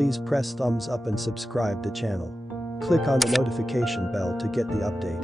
Please press thumbs up and subscribe the channel. Click on the notification bell to get the update.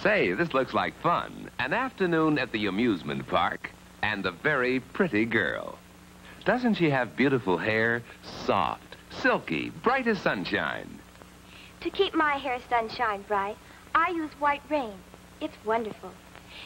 Say, this looks like fun. An afternoon at the amusement park and a very pretty girl. Doesn't she have beautiful hair? Soft, silky, bright as sunshine. To keep my hair sunshine bright, I use White Rain. It's wonderful.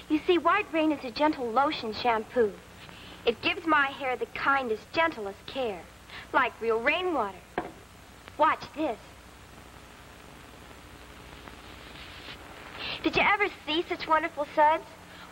You see, White Rain is a gentle lotion shampoo. It gives my hair the kindest, gentlest care, like real rainwater. Watch this. Did you ever see such wonderful suds?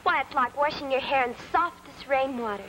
Why, it's like washing your hair in softest rainwater.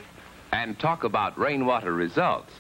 And talk about rainwater results.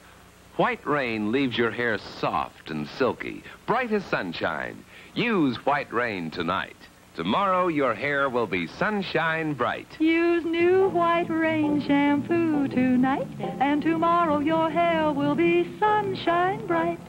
White Rain leaves your hair soft and silky, bright as sunshine. Use White Rain tonight. Tomorrow your hair will be sunshine bright. Use new White Rain shampoo tonight, and tomorrow your hair will be sunshine bright.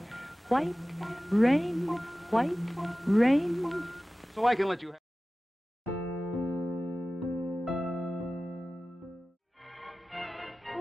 White Rain, White Rain. So I can let you have.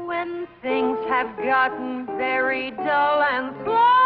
When things have gotten very dull and slow.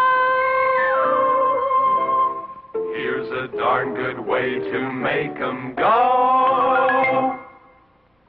Here's a darn good way to make 'em go.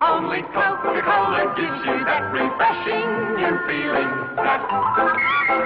Only Coca-Cola gives you that refreshing new feeling. That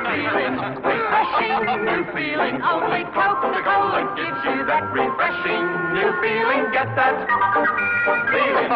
feeling, refreshing new feeling. Only Coca-Cola gives you that refreshing new feeling. Get that feeling.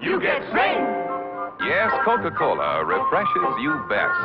You get zing. Yes, Coca-Cola refreshes you best.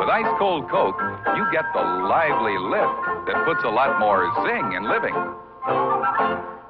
With ice-cold Coke, you get the lively lift that puts a lot more zing in living.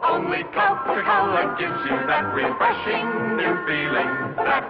Only Coca-Cola gives you that refreshing new feeling. That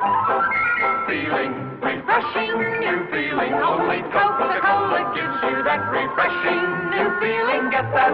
feeling, refreshing new feeling. Only Coca-Cola gives you that refreshing new feeling. Get that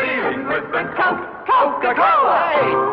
feeling with the Coke. Coca-Cola!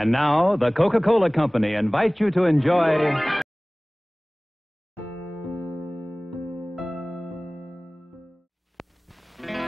And now, the Coca Cola Company invites you to enjoy.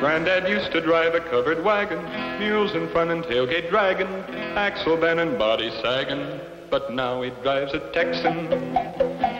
Granddad used to drive a covered wagon, mules in front and tailgate dragging, axle bent and body sagging. But now he drives a Texan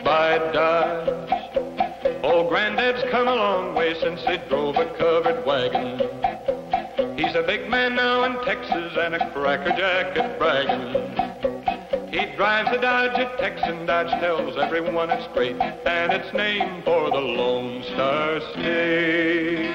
by Dodge. Old Granddad's come a long way since he drove a covered wagon. He's a big man now in Texas and a crackerjack at bragging. He drives a Dodge at Texan. Dodge tells everyone it's great, and it's named for the Lone Star State.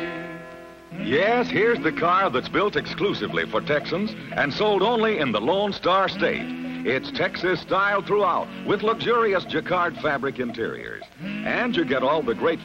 Yes, here's the car that's built exclusively for Texans and sold only in the Lone Star State. It's Texas style throughout with luxurious jacquard fabric interiors. And you get all the great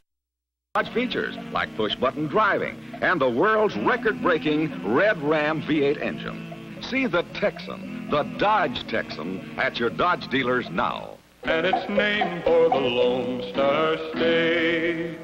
Dodge features like push-button driving and the world's record-breaking Red Ram V8 engine. See the Texan, the Dodge Texan, at your Dodge dealers now. And it's named for the Lone Star State.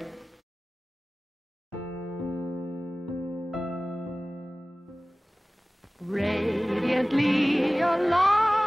Radiantly alive.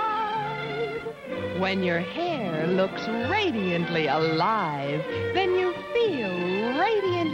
When your hair looks radiantly alive, then you feel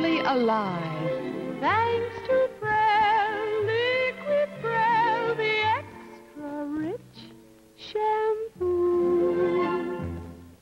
alive. Thanks to Prell, Liquid Prell, the extra rich shampoo.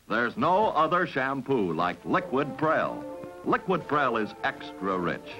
There's no other shampoo like Liquid Prell. Liquid Prell is extra rich.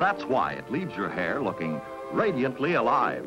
That's why it leaves your hair looking radiantly alive.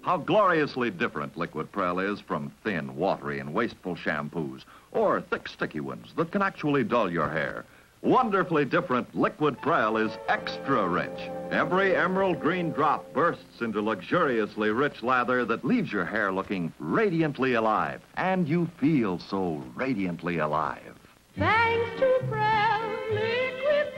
How gloriously different Liquid Prell is from thin, watery, and wasteful shampoos, or thick, sticky ones that can actually dull your hair. Wonderfully different Liquid Prell is extra rich. Every emerald green drop bursts into luxuriously rich lather that leaves your hair looking radiantly alive, and you feel so radiantly alive. Thanks to Prell,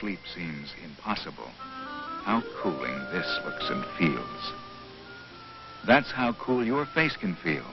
sleep seems impossible, how cooling this looks and feels. That's how cool your face can feel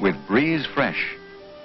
with Breeze Fresh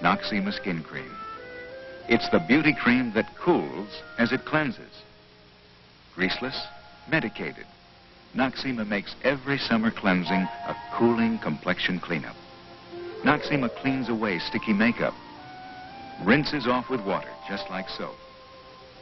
Noxzema Skin Cream. It's the beauty cream that cools as it cleanses. Greaseless, medicated, Noxzema makes every summer cleansing a cooling complexion cleanup. Noxzema cleans away sticky makeup, rinses off with water, just like soap.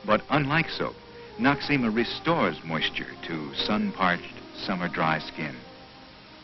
But unlike soap, Noxzema restores moisture to sun-parched, summer-dry skin.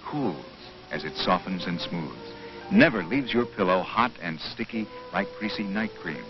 Cools as it softens and smooths. Never leaves your pillow hot and sticky like greasy night creams.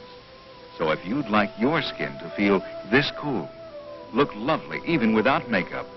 So if you'd like your skin to feel this cool, look lovely even without makeup,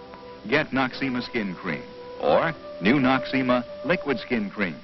get Noxzema Skin Cream or new Noxzema Liquid Skin Cream.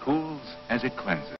Cools as it cleanses.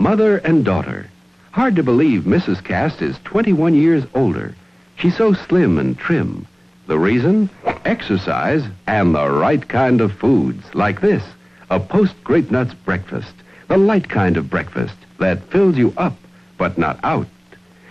Mother and daughter. Hard to believe Mrs. Cast is 21 years older. She's so slim and trim. The reason? Exercise and the right kind of foods, like this. A post-grape nuts breakfast. The light kind of breakfast that fills you up, but not out.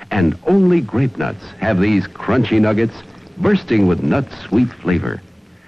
And only grape nuts have these crunchy nuggets bursting with nut sweet flavor.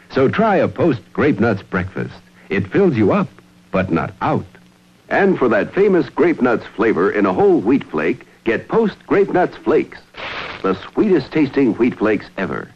So try a post-grape nuts breakfast. It fills you up, but not out. And for that famous grape nuts flavor in a whole wheat flake, get Post Grape Nuts Flakes, the sweetest tasting wheat flakes ever.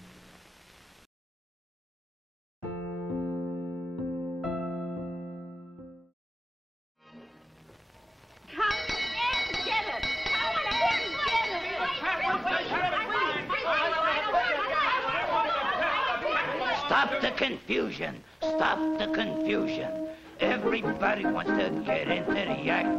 Stop the confusion. Stop the confusion. Everybody wants to get into the act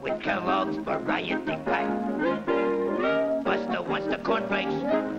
with Kellogg's Variety Pack. Buster wants the cornflakes.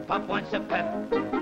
Pop wants the pep.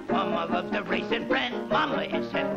Mama loves the raisin bran. Mama is hip.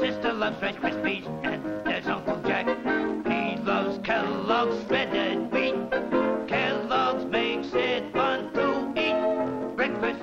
Sister loves Rice Krispies. And there's Uncle Jack. He loves Kellogg's shredded wheat. Kellogg's makes it fun to eat. Breakfast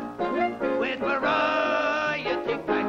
with Variety Pack.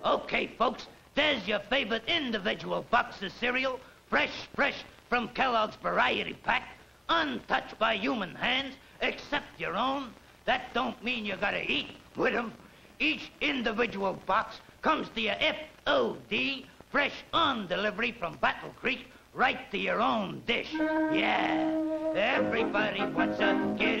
Okay, folks, there's your favorite individual box of cereal, fresh, fresh from Kellogg's Variety Pack, untouched by human hands, except your own. That don't mean you gotta eat with 'em. Each individual box comes to your F.O.D., fresh on delivery from Battle Creek, right to your own dish. Yeah, everybody wants to get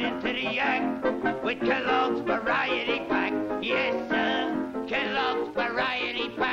into the act with Kellogg's Variety Pack. Yes, sir, Kellogg's Variety Pack.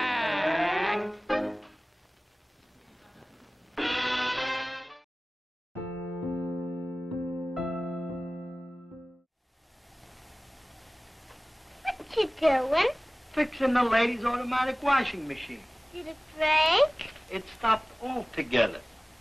You doing? Fixing the ladies' automatic washing machine. Did it break? It stopped altogether.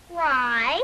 Why?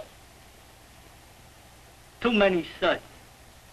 Too many suds.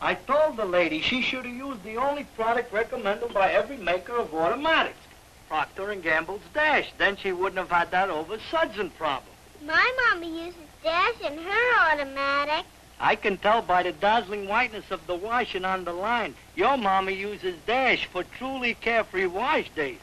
I told the lady she should have used the only product recommended by every maker of automatics. Procter & Gamble's Dash. Then she wouldn't have had that over sudsing problem. My mama uses Dash in her automatic. I can tell by the dazzling whiteness of the washing on the line. Your mama uses Dash for truly carefree wash days.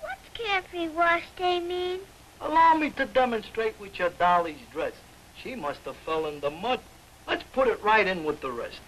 What's carefree wash day mean? Allow me to demonstrate with your dolly's dress. She must have fell in the mud. Let's put it right in with the rest.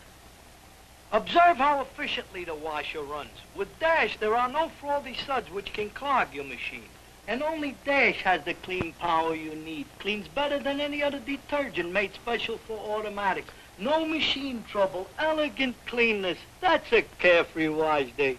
Observe how efficiently the washer runs. With Dash, there are no frothy suds which can clog your machine. And only Dash has the clean power you need. Cleans better than any other detergent made special for automatics. No machine trouble, elegant cleanness. That's a carefree wash day.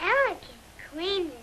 Elegant cleanness.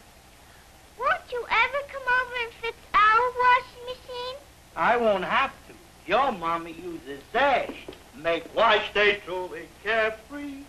Won't you ever come over and fix our washing machine? I won't have to. Your mommy uses Dash. Make wash day truly carefree.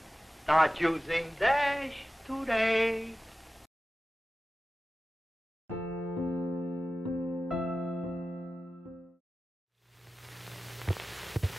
Start using Dash today.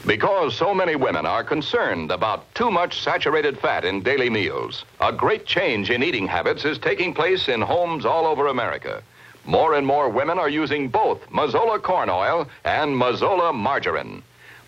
Because so many women are concerned about too much saturated fat in daily meals, a great change in eating habits is taking place in homes all over America. More and more women are using both Mazola corn oil and Mazola margarine.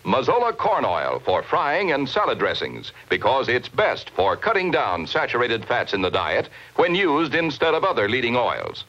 Mazola corn oil for frying and salad dressings because it's best for cutting down saturated fats in the diet when used instead of other leading oils.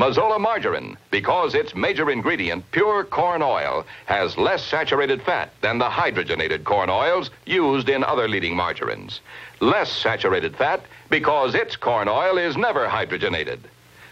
Mazola margarine, because its major ingredient, pure corn oil, has less saturated fat than the hydrogenated corn oils used in other leading margarines. Less saturated fat because its corn oil is never hydrogenated.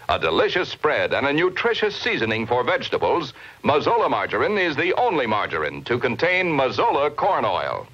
a delicious spread, and a nutritious seasoning for vegetables, Mazola margarine is the only margarine to contain Mazola corn oil.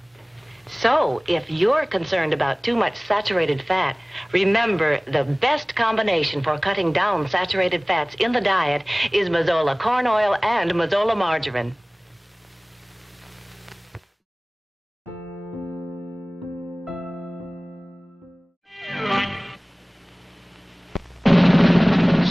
So, if you're concerned about too much saturated fat, remember the best combination for cutting down saturated fats in the diet is Mazola corn oil and Mazola margarine.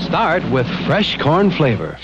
Start with fresh corn flavor.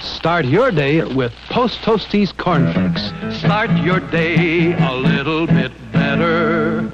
Start your day with Post Toasties Corn Flakes. Start your day a little bit better.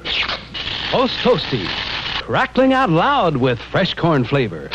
Post Toasties, crackling out loud with fresh corn flavor.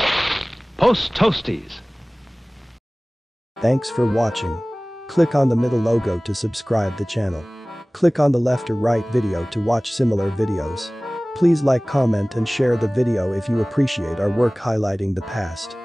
Post Toasties. Thanks for watching. Click on the middle logo to subscribe the channel. Click on the left or right video to watch similar videos. Please like comment and share the video if you appreciate our work highlighting the past.